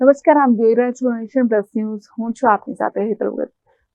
નમસ્કાર, આમ જોઈ રહ્યા છો નેશન પ્લસ ન્યૂઝ. હું છું આપની સાથે હેતલ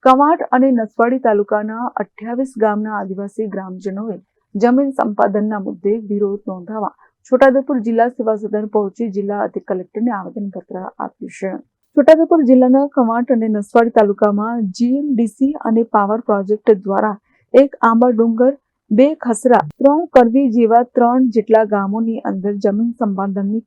કવાંટ અને નસવાડી તાલુકાના અઠ્યાવીસ ગામના આદિવાસી ગ્રામજનોએ જમીન સંપાદનના મુદ્દે વિરોધ નોંધાવવા છોટાઉદેપુર જિલ્લા સેવા સદન પહોંચી જિલ્લા અધિક કલેક્ટરને આવેદનપત્ર આપ્યું છે. છોટાઉદેપુર જિલ્લાના કવાંટ અને નસવાડી તાલુકામાં જીએમડીસી અને પાવર પ્રોજેક્ટ દ્વારા એક આંબા ડુંગર બે ખસરા, ત્રણ કરવી જેવા ત્રણ જેટલા ગામોની અંદર જમીન સંપાદનની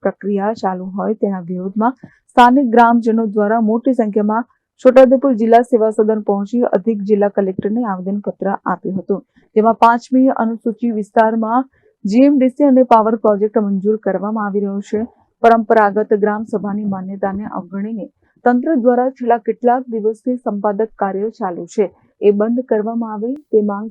પ્રક્રિયા ચાલુ હોય તેના વિરોધમાં સ્થાનિક ગ્રામજનો દ્વારા મોટી સંખ્યામાં છોટાઉદેપુર જિલ્લા સેવા સદન પહોંચી અધિક જિલ્લા કલેક્ટરને આવેદનપત્ર આપ્યું હતું. જેમાં પાંચમી અનુસૂચિ વિસ્તારમાં જીએમડીસી અને પાવર પ્રોજેક્ટ મંજૂર કરવામાં આવી રહ્યો છે. પરંપરાગત ગ્રામ સભાની માન્યતાને અવગણીને તંત્ર દ્વારા છેલ્લા કેટલાક દિવસથી સંપાદક કાર્ય ચાલુ છે. એ બંધ કરવામાં આવે. તે માંગ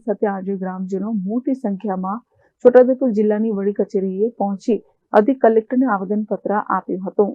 સાથે આજે ગ્રામજનો મોટી સંખ્યામાં છોટાઉદેપુર જિલ્લાની વડી કચેરીએ પહોંચી અધિક કલેક્ટરને આવેદનપત્ર આપ્યું હતું.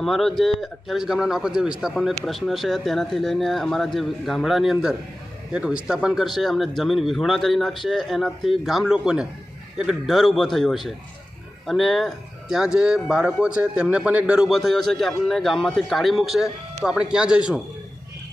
અમારો જે અઠ્યાવીસ ગામડાનો આખો જે વિસ્થાપનનો એક પ્રશ્ન છે, તેનાથી લઈને અમારા જે ગામડાની અંદર એક વિસ્થાપન કરશે, અમને જમીન વિહોણા કરી નાખશે, એનાથી ગામ લોકોને એક ડર ઊભો થયો છે અને ત્યાં જે બાળકો છે, તેમને પણ એક ડર ઊભો થયો છે કે આપણને ગામમાંથી કાઢી મૂકશે, તો આપણે ક્યાં જઈશું?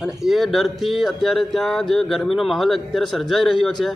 અને એ ડરથી અત્યારે ત્યાં જે ગરમીનો માહોલ અત્યારે સર્જાઈ રહ્યો છે,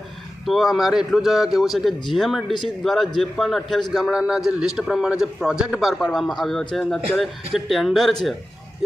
તો અમારે એટલું જ કહેવું છે કે જીએમડીસી દ્વારા જે પણ અઠ્યાવીસ ગામડાના જે લિસ્ટ પ્રમાણે જે પ્રોજેક્ટ બહાર પાડવામાં આવ્યો છે અને અત્યારે જે ટેન્ડર છે,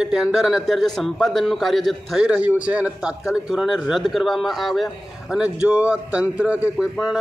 એ ટેન્ડર અને અત્યારે જે સંપાદનનું કાર્ય જે થઈ રહ્યું છે એને તાત્કાલિક ધોરણે રદ કરવામાં આવે અને જો તંત્ર કે કોઈ પણ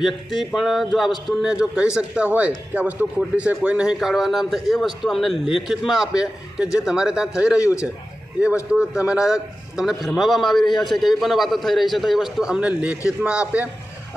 વ્યક્તિ પણ જો આ વસ્તુને જો કહી શકતા હોય કે આ વસ્તુ ખોટી છે, કોઈ નહીં કાઢવાના, તો એ વસ્તુ અમને લેખિતમાં આપે કે જે તમારે ત્યાં થઈ રહ્યું છે. એ વસ્તુ તમારા તમને ફરમાવવામાં આવી રહ્યા છે કે એવી પણ વાતો થઈ રહી છે, તો એ વસ્તુ અમને લેખિતમાં આપે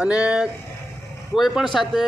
અને કોઈ પણ સાથે,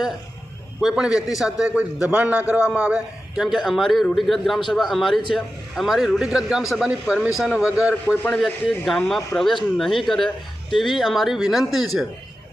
કોઈ પણ વ્યક્તિ સાથે કોઈ દબાણ ના કરવામાં આવે, કેમ કે અમારી રૂઢિગ્રત ગ્રામસભા અમારી છે. અમારી રૂઢિગ્રત ગ્રામસભાની પરમિશન વગર કોઈ પણ વ્યક્તિ ગામમાં પ્રવેશ નહીં કરે તેવી અમારી વિનંતી છે.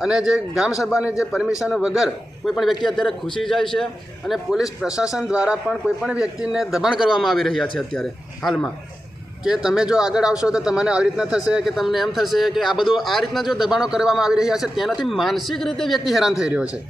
અને જે ગ્રામસભાની જે પરમિશન વગર કોઈ પણ વ્યક્તિ અત્યારે ખુશી જાય છે અને પોલીસ પ્રશાસન દ્વારા પણ કોઈ પણ વ્યક્તિને દબાણ કરવામાં આવી રહ્યા છે અત્યારે, હાલમાં. કે તમે જો આગળ આવશો તો તમને આવી રીતના થશે કે તમને એમ થશે કે આ બધું આ રીતના જો દબાણો કરવામાં આવી રહ્યા છે તેનાથી માનસિક રીતે વ્યક્તિ હેરાન થઈ રહ્યો છે.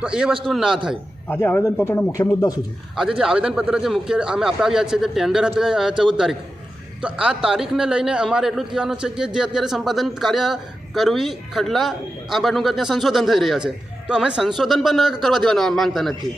તો એ વસ્તુ ના થાય. આજે આવેદનપત્રનો મુખ્ય મુદ્દા શું છે? આજે જે આવેદનપત્ર જે મુખ્ય અમે અપાવ્યા છે જે ટેન્ડર હતું ચૌદ તારીખ. તો આ તારીખને લઈને અમારે એટલું જ કહેવાનું છે કે જે અત્યારે સંપાદન કાર્ય કરવી ખડલા આંબાડુંગર ત્યાં સંશોધન થઈ રહ્યા છે. તો અમે સંશોધન પણ કરવા દેવાના માંગતા નથી.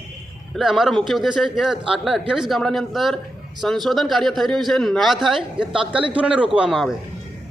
એટલે અમારો મુખ્ય ઉદ્દેશ છે કે આટલા અઠ્યાવીસ ગામડાની અંદર સંશોધન કાર્ય થઈ રહ્યું છે ના થાય એ તાત્કાલિક ધોરણે રોકવામાં આવે.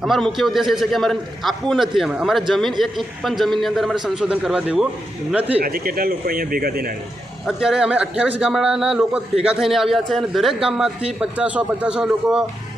અમારો મુખ્ય ઉદ્દેશ એ છે કે અમારે આપવું નથી અમે અમારે જમીન એક ઇંચ પણ જમીનની અંદર અમારે સંશોધન કરવા દેવું નથી. આજે કેટલા લોકો અહીંયા ભેગા થઈને આવ્યા? અત્યારે અમે અઠ્યાવીસ ગામડાના લોકો ભેગા થઈને આવ્યા છે અને દરેક ગામમાંથી પચાસો પચાસો લોકો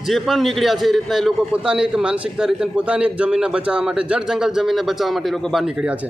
જે પણ નીકળ્યા છે એ રીતના એ લોકો પોતાની એક માનસિકતા રીતે પોતાની એક જમીનને બચાવવા માટે જળ જંગલ જમીનને બચાવવા માટે લોકો બહાર નીકળ્યા છે.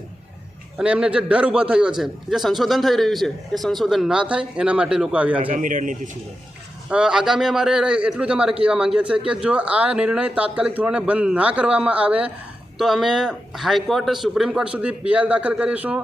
અને એમને જે ડર ઊભો થયો છે જે સંશોધન થઈ રહ્યું છે એ સંશોધન ના થાય એના માટે લોકો આવ્યા છે. રણનીતિ શું આગામી અમારે એટલું જ અમારે કહેવા માંગીએ છીએ કે જો આ નિર્ણય તાત્કાલિક ધોરણે બંધ ના કરવામાં આવે તો અમે હાઈકોર્ટ સુપ્રીમ કોર્ટ સુધી પીઆર દાખલ કરીશું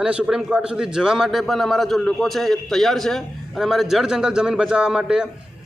અને સુપ્રીમ કોર્ટ સુધી જવા માટે પણ અમારા જો લોકો છે એ તૈયાર છે અને અમારે જળ જંગલ જમીન બચાવવા માટે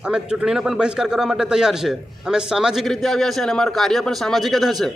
અમે ચૂંટણીનો પણ બહિષ્કાર કરવા માટે તૈયાર છે. અમે સામાજિક રીતે આવ્યા છે અને અમારું કાર્ય પણ સામાજિક જ હશે.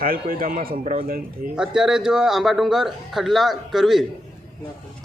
હાલ કોઈ ગામમાં સંપ્રદાન અત્યારે જો આંબાડુંગર ખડલા કરવી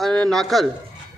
અને નાખલ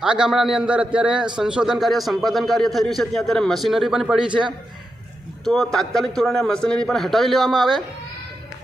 આ ગામડાની અંદર અત્યારે સંશોધન કાર્ય, સંપાદન કાર્ય થઈ રહ્યું છે. ત્યાં અત્યારે મશીનરી પણ પડી છે. તો તાત્કાલિક ધોરણે મશીનરી પણ હટાવી લેવામાં આવે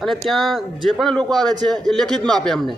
અને ત્યાં જે પણ લોકો આવે છે એ લેખિતમાં આપે અમને.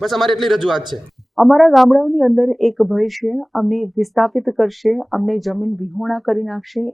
બસ અમારી એટલી રજૂઆત છે. અમારા ગામડાઓની અંદર એક ભય છે, અમને વિસ્થાપિત કરશે, અમને જમીન વિહોણા કરી નાખશે.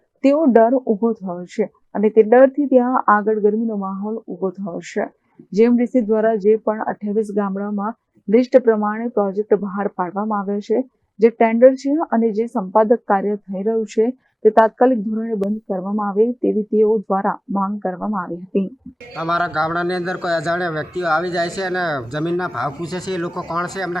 તેવો ડર ઊભો થયો છે અને તે ડરથી ત્યાં આગળ ગરમીનો માહોલ ઊભો થયો છે. જેએમડીસી દ્વારા જે પણ અઠ્યાવીસ ગામડામાં લિસ્ટ પ્રમાણે પ્રોજેક્ટ બહાર પાડવામાં આવ્યો છે. જે ટેન્ડર છે અને જે સંપાદક કાર્ય થઈ રહ્યું છે તે તાત્કાલિક ધોરણે બંધ કરવામાં આવે તેવી તેઓ દ્વારા માંગ કરવામાં આવી હતી. અમારા ગામડાની અંદર કોઈ અજાણ્યા વ્યક્તિઓ આવી જાય છે અને જમીનના ભાવ પૂછે છે એ લોકો કોણ છે એમને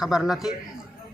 ખબર નથી.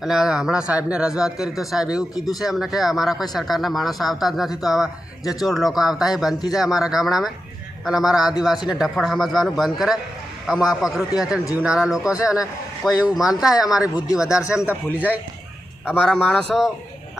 અને હમણાં સાહેબને રજૂઆત કરી તો સાહેબ એવું કીધું છે એમને કે અમારા કોઈ સરકારના માણસો આવતા જ નથી તો આવા જે ચોર લોકો આવતા એ બંધ થઈ જાય અમારા ગામડામાં. અને અમારા આદિવાસીને ડફળ સમજવાનું બંધ કરે. અમે આ પ્રકૃતિ હેઠળ જીવનારા લોકો છે અને કોઈ એવું માનતા હોય, અમારી બુદ્ધિ વધારશે એમ તો ભૂલી જાય. અમારા માણસો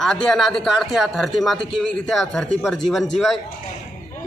આદિ અનાદિ કાળથી આ ધરતીમાંથી કેવી રીતે આ ધરતી પર જીવન જીવાય,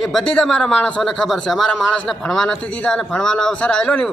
એ બધી જ અમારા માણસોને ખબર છે. અમારા માણસને ભણવા નથી દીધા અને ભણવાનો અવસર આવેલો ને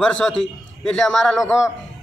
વર્ષોથી. એટલે અમારા લોકો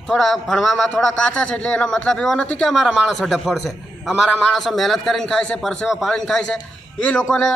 થોડા ભણવામાં થોડા કાચા છે, એટલે એનો મતલબ એવો નથી કે અમારા માણસો ડફોડ છે. અમારા માણસો મહેનત કરીને ખાય છે, પરસેવો પાડીને ખાય છે. એ લોકોને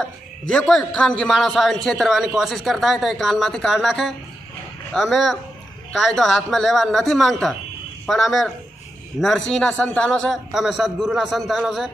જે કોઈ ખાનગી માણસો આવીને છેતરવાની કોશિશ કરતા હોય તો એ કાનમાંથી કાઢ નાખે. અમે કાયદો હાથમાં લેવા નથી માંગતા. પણ અમે નરસિંહના સંતાનો છે, અમે સદગુરુના સંતાનો છે,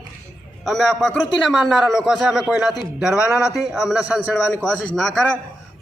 અમે આ પ્રકૃતિને માનનારા લોકો છે, અમે કોઈનાથી ડરવાના નથી, અમને સંસેડવાની કોશિશ ના કરે.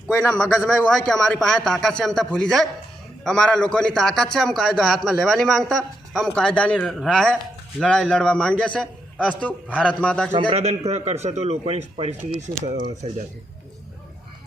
કોઈના મગજમાં એવું હોય કે અમારી પાસે તાકાત છે, એમ તો ભૂલી જાય. અમારા લોકોની તાકાત છે અમે કાયદો હાથમાં લેવાની માંગતા. અમે કાયદાની રાહે લડાઈ લડવા માંગીએ છીએ અસ્તુ, ભારત માતા સંપ્રદાન કરશો તો લોકોની પરિસ્થિતિ શું સર્જાશે?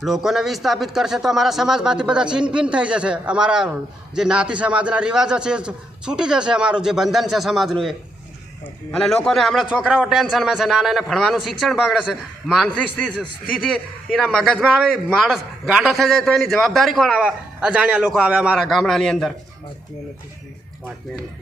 લોકોને વિસ્થાપિત કરશે તો અમારા સમાજમાંથી બધા છીનફીન થઈ જશે. અમારા જે નાતી સમાજના રિવાજો છે છૂટી જશે અમારું જે બંધન છે સમાજનું એ. અને લોકોને હમણાં છોકરાઓ ટેન્શનમાં છે, નાના એને ભણવાનું શિક્ષણ બગડે છે. માનસિક સ્થિ- સ્થિતિ એના મગજમાં આવે, માણસ ગાંઠો થઈ જાય તો એની જવાબદારી કોણ આવે? અજાણ્યા લોકો આવે અમારા ગામડાની અંદર.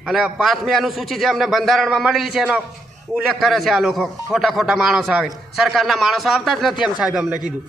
અને પાંચમી અનુસૂચિ જે અમને બંધારણમાં મળેલી છે એનો ઉલ્લેખ કરે છે આ લોકો. ખોટા ખોટા માણસો આવે સરકારના માણસો આવતા જ નથી એમ સાહેબ અમને કીધું.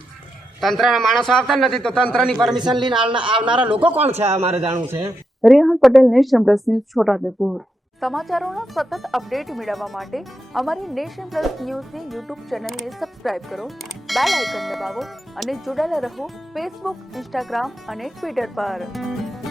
તંત્રના માણસો આવતા નથી તો તંત્રની પરમિશન લઈને આવનારા લોકો કોણ છે આ અમારે જાણવું છે? Rehan Patel Nation Plus News Chhota Udepur સમાચારોના સતત અપડેટ મેળવવા માટે અમારી નેશન પ્લસ ન્યૂઝની યુટ્યુબ ચેનલને સબસ્ક્રાઇબ કરો બેલ આઇકન દબાવો અને જોડાયેલા રહો ફેસબુક ઇન્સ્ટાગ્રામ અને ટ્વિટર પર.